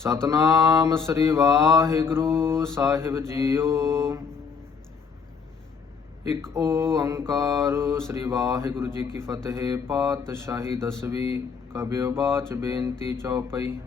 ਸਤਨਾਮ ਸ੍ਰੀ ਵਾਹਿਗੁਰੂ ਸਾਹਿਬ ਜੀਓ। ਇਕ ਓੰਕਾਰ ਸ੍ਰੀ ਵਾਹਿਗੁਰੂ ਜੀ ਕੀ ਫਤਿਹ, ਪਾਤਸ਼ਾਹੀ ਦਸਵੀਂ ਕਬਿਓ ਬਾਚ ਬੇਨਤੀ ਚਉਪਈ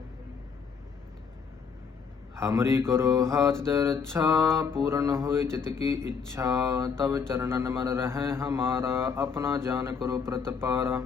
ਹਮਰੀ ਕਰੋ ਹਾਥ ਦੇ ਰੱਛਾ, ਪੂਰਨ ਹੋਏ ਚਿਤ ਕੀ ਇੱਛਾ ਤਬ ਚਰਨਨ ਮਨ ਰਹਿ ਹਮਾਰਾ, ਆਪਣਾ ਜਾਨ ਕਰੋ ਪ੍ਰਤਪਾਰਾ।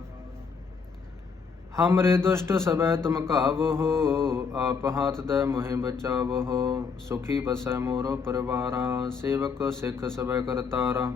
ਹਮਰੇ ਦੁਸ਼ਟ ਸਭੈ ਤੁਮ ਕਾਵੋ ਆਪ ਹਾਥ ਦੇ ਮੋਹਿ ਬਚਾਵੋ, ਸੁਖੀ ਬਸੈ ਮੋਰੋ ਪਰਿਵਾਰਾ, ਸੇਵਕ ਸਿੱਖ ਸਬੈ ਕਰਤਾਰਾ।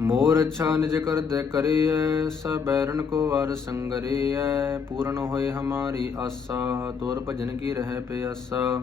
ਮੋਰ ਅੱਛਾ ਨਿਜ ਕਰ ਦੇ ਕਰੀਐ, ਸਭ ਬੈਰਨ ਕੋ ਵਾਰ ਸੰਗਰੀਐ, ਪੂਰਨ ਹੋਏ ਹਮਾਰੀ ਆਸਾ, ਤੋਰ ਭਜਨ ਕੀ ਰਹਿ ਪਿਆਸਾ।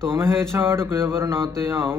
ਤੁਮ ਹੈ ਛਾੜ ਕੋਈ ਵਰ ਨਾ ਤੇ ਆਉ,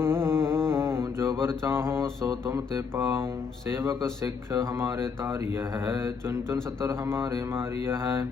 ਜੋ ਵਰ ਚਾਹੋ ਸੋ ਤੁਮ ਤੇ ਪਾਉ। ਸੇਵਕ ਸਿੱਖ ਹਮਾਰੇ ਤਾਰੀय ਹੈ, ਚੁਨ ਚੁਨ ਸਤਰ ਹਮਾਰੇ ਮਾਰੀय ਹੈ।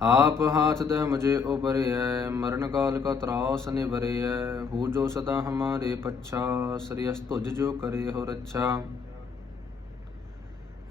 ਆਪ ਹਾਥ ਦੇ ਮੁਝੇ ਉਬਰਿਐ ਮਰਨ ਕਾਲ ਕਾ ਤਰਾਸ ਨਿਵਰਿਐ। ਹੂ ਜੋ ਸਦਾ ਹਮਾਰੇ ਪੱਛਾ, ਸ੍ਰੀ ਅਸ ਤੁਜ ਜੋ ਕਰੇ ਹੋ ਰੱਛਾ।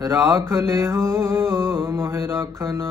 ਰਾਖ ਲਿਓ ਮੋਹਿ ਰਾਖਨ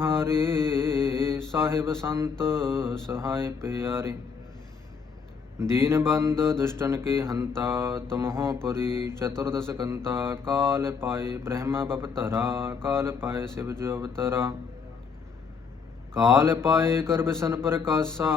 ਹਾਰੇ, ਸਾਹਿਬ ਸੰਤ ਸਹਾਇ ਪਿਆਰੇ। ਦੀਨ ਬੰਦ ਦੁਸ਼ਟਨ ਕੇ ਹੰਤਾ, ਤੁਮਹੋ ਪੁਰੀ ਚਤੁਰਦਸ ਕੰਤਾ। ਕਾਲ ਪਾਏ ਬ੍ਰਹਮਾ ਬਪਤਰਾ, ਕਾਲ ਪਾਏ ਸਿਵ ਜੋ ਅਵਤਰਾ। ਕਾਲ ਪਾਏ ਕਰ ਬਿਸਨ ਪ੍ਰਕਾਸ਼ਾ,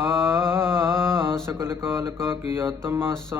ਸਕਲ ਕਾਲ ਕਾ ਕੀਆ ਤਮਾਸਾ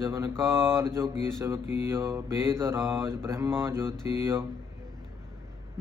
ਜਵਨ ਕਾਲ ਜੋਗੀ ਸਿਵ ਕੀਓ, ਬੇਦ ਰਾਜ ਬ੍ਰਹਮਾ ਜੋਥੀਓ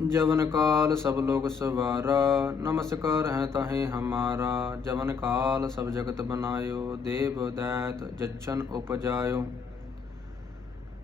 ਜਵਨ ਕਾਲ ਸਭ ਲੋਕ ਸਵਾਰਾ, ਨਮਸਕਾਰ ਹੈ ਤਾਹੇ ਹਮਾਰਾ, ਜਵਨ ਕਾਲ ਸਭ ਜਗਤ ਬਨਾਇਓ, ਦੇਵ ਦੈਤ ਜਛਨ ਉਪਜਾਇਓ।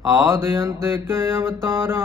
ਆਦ ਅੰਤ ਕੇ ਅਵਤਾਰਾ,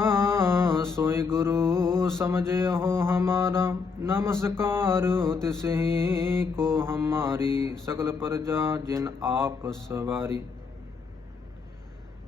ਸੋਈ ਗੁਰੂ ਸਮਝਿਓ ਹਮਾਰਾ। ਨਮਸਕਾਰ ਤਿਸਹੀ ਕੋ ਹਮਾਰੀ, ਸਗਲ ਪ੍ਰਜਾ ਜਿਨ ਆਪ ਸਵਾਰੀ।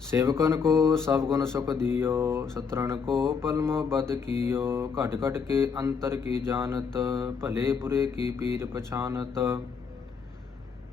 ਸੇਵਕਨ ਕੋ ਸਭ ਗੁਣ ਸੁਖ ਦਿਓ ਸਤਰਨ ਕੋ ਪਲਮੋ ਬਦ ਕੀਓ। ਘਟ ਘਟ ਕੇ ਅੰਤਰ ਕੀ ਜਾਣਤ, ਭਲੇ ਬੁਰੇ ਕੀ ਪੀਰ ਪਛਾਨਤ।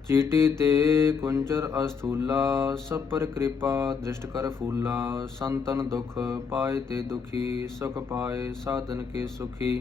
ਚੀਟੀ ਤੇ ਕੁੰਚਰ ਅਸਥੂਲਾ ਸਭ ਪਰ ਕਿਰਪਾ ਦ੍ਰਿਸ਼ਟ ਕਰ ਫੂਲਾ, ਸੰਤਨ ਦੁਖ ਪਾਏ ਤੇ ਦੁਖੀ, ਸੁਖ ਪਾਏ ਸਾਧਨ ਕੇ ਸੁਖੀ।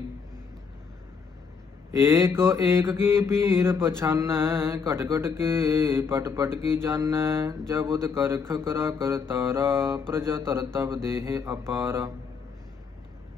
ਏਕ ਏਕ ਕੀ ਪੀਰ ਪਛਾਨੈ ਘਟ ਘਟ ਕੇ ਪਟ ਪਟ ਕੀ ਜਾਣੈ ਜਬ ਉਦ ਕਰਖ ਕਰਾ ਕਰਤਾਰਾ ਪ੍ਰਜਾ ਧਰ ਤਬ ਦੇਹ ਅਪਾਰਾ।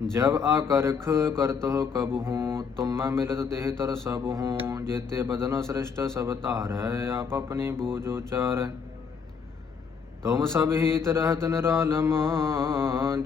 ਜਬ ਆਕਰਖ ਕਰਤ ਹੋ ਕਬ ਹੂੰ ਤੁਮ ਮੈਂ ਮਿਲਤ ਦੇਹ ਤਰ ਸਭ ਹੂੰ ਜੇਤੇ ਬਦਨ ਸ੍ਰਿਸ਼ਟ ਸਭ ਧਾਰੈ, ਆਪ ਆਪਣੀ ਬੂਝ ਉਚਾਰੈ। ਤੁਮ ਸਭ ਹੀਤ ਰਹਤ ਨਿਰਾਲਮ,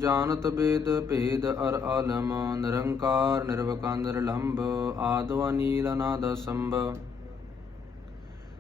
ਜਾਣਤ ਬੇਦ ਭੇਦ ਅਰ ਆਲਮ, ਨਿਰੰਕਾਰ ਨਿਰਵਕਾਰ ਨਿਰਲੰਭ ਆਦਵਾ ਨੀਲ ਅਨਾਦ ਸੰਭ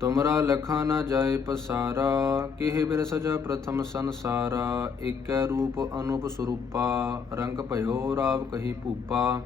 ਤੁਮਰਾ ਲਖਾ ਨਾ ਜਾਏ ਪਸਾਰਾ, ਕਿਹ ਬਿਰ ਸਜਾ ਪ੍ਰਥਮ ਸੰਸਾਰਾ, ਏਕੈ ਰੂਪ ਅਨੂਪ ਸਰੂਪਾ, ਰੰਗ ਭਇਓ ਰਾਵ ਕਹੀ ਭੂਪਾ।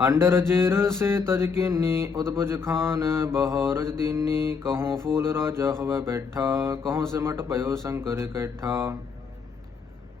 ਅੰਡਰ ਜੇਰ ਸੇ ਤਜ ਕੀਨੀ, ਉਦਬੁਜ ਖਾਨ ਬਹੁ ਰਜ ਦੀਨੀ ਕਹੋ ਫੂਲ ਰਾਜਾ ਹੋਵੇ ਬੈਠਾ, ਕਹੋ ਸਿਮਟ ਭਇਓ ਸੰਕਰ ਇਕੱਠਾ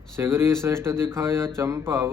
ਸਿਗਰੀ ਸ੍ਰਿਸ਼ਟ ਦਿਖਾਇਆ ਚੰਭਾਵ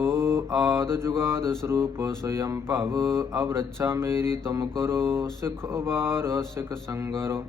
ਆਦ ਜੁਗਾਦ ਸਰੂਪ ਸਯੰ ਭਵ ਅਬ ਰੱਛਾ ਮੇਰੀ ਤੁਮ ਕਰੋ, ਸਿਖ ਉਬਾਰ, ਸਿਖ ਸੰਗਰੋ।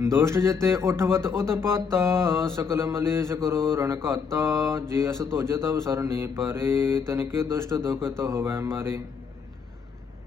ਦੁਸ਼ਟ ਜਿਤੇ ਉਠਵਤ ਉਤਪਾਤਾ, ਸਕਲ ਮਲੇਸ਼ ਕਰੋ ਰਣ ਘਾਤਾ, ਜੇ ਅਸ ਤੁਜ ਤਵ ਸਰਨੀ ਪਰੇ, ਤਨ ਕੇ ਦੁਸ਼ਟ ਦੁਖ ਤੋ ਹੋਵੈ ਮਰੇ।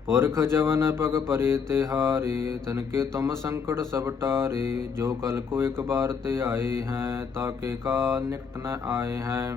ਪੁਰਖ ਜਵਨ ਪਗ ਪਰੇ ਤੇ ਹਾਰੇ, ਤਨ ਕੇ ਤੁਮ ਸੰਕਟ ਸਭ ਟਾਰੇ, ਜੋ ਕਲ ਕੋ ਇਕ ਬਾਰ ਤੇ ਆਏ ਹੈ ਤਾਕੇ ਕਾਲ ਨਿਕਟ ਨ ਆਏ ਹੈ।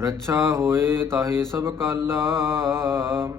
ਰੱਛਾ ਹੋਏ ਤਾਹੇ ਸਭ ਕਾਲਾ,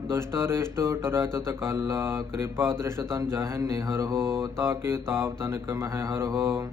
ਦੁਸ਼ਟ ਰਿਸ਼ਟ ਟਰੈ ਤਤ ਕਾਲਾ, ਕਿਰਪਾ ਦ੍ਰਿਸ਼ਟ ਤਨ ਜਾਹਿ ਨਿਹਰ ਹੋ ਤਾਕੇ ਤਾਪ ਤਨਕ ਮਹਿ ਹਰ ਹੋ।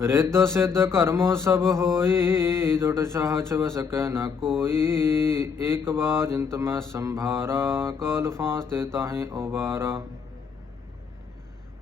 ਰਿੱਧ ਸਿੱਧ ਕਰਮੋ ਸਭ ਹੋਈ, ਜੁਟ ਛਾਹ ਛਵ ਸਕੈ ਨਾ ਕੋਈ। ਏਕ ਬਾਰ ਜਿੰਤ ਮੈਂ ਸੰਭਾਰਾ, ਕਾਲ ਫਾਂਸ ਤੇ ਤਾਹੇ ਉਬਾਰਾ।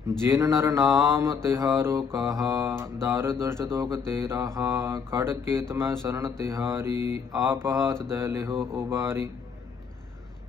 ਜਿਨ ਨਰ ਨਾਮ ਤਿਹਾਰੋ ਕਹਾ, ਦਰ ਦੁਸ਼ਟ ਦੋਖ ਤੇ ਰਹਾ ਖੜ ਕੇਤ ਮੈਂ ਸਰਣ ਤਿਹਾਰੀ, ਆਪ ਹਾਥ ਦੇ ਲਿਹੋ ਉਬਾਰੀ।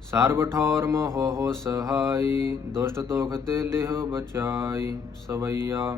ਸਰਬ ਠੌਰ ਮੋਹ ਹੋ ਸਹਾਈ, ਦੁਸ਼ਟ ਦੁਖ ਤੇ ਲਿਹੋ ਬਚਾਈ ਸਵਈਆ।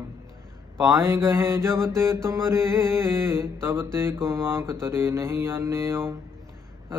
ਪਾਏ ਗਏ ਜਬ ਤੇ ਤੁਮਰੇ, ਤਬ ਤੇ ਕੋ ਆਂਖ ਤਰੇ ਨਹੀਂ ਆਨਿਓ।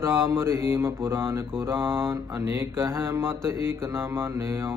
ਰਾਮ ਰਹੀਮ ਪੁਰਾਨ ਕੁਰਾਨ ਅਨੇਕ ਹੈ ਮਤ ਏਕ ਨਾ ਮਾਨਿਓ।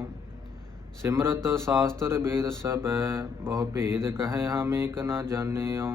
ਸਿਮਰਤ ਸਾਸਤਰ ਵੇਦ ਸਬੈ ਬਹੁ ਭੇਦ ਕਹੈ ਹਮ ਏਕ ਨਾ ਜਾਣਿਓ।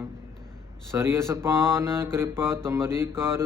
ਸਰੀਸ ਪਾਨ ਕਿਰਪਾ ਤੁਮਰੀ ਕਰ,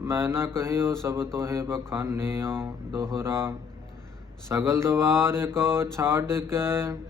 ਮੈਂ ਨਾ ਕਹਿਓ ਸਭ ਤੋਹਿ ਬਖਾਨਿਓ। ਦੋਹਰਾ, ਸਗਲ ਦਵਾਰ ਕੋ ਛਾੜ ਕੇ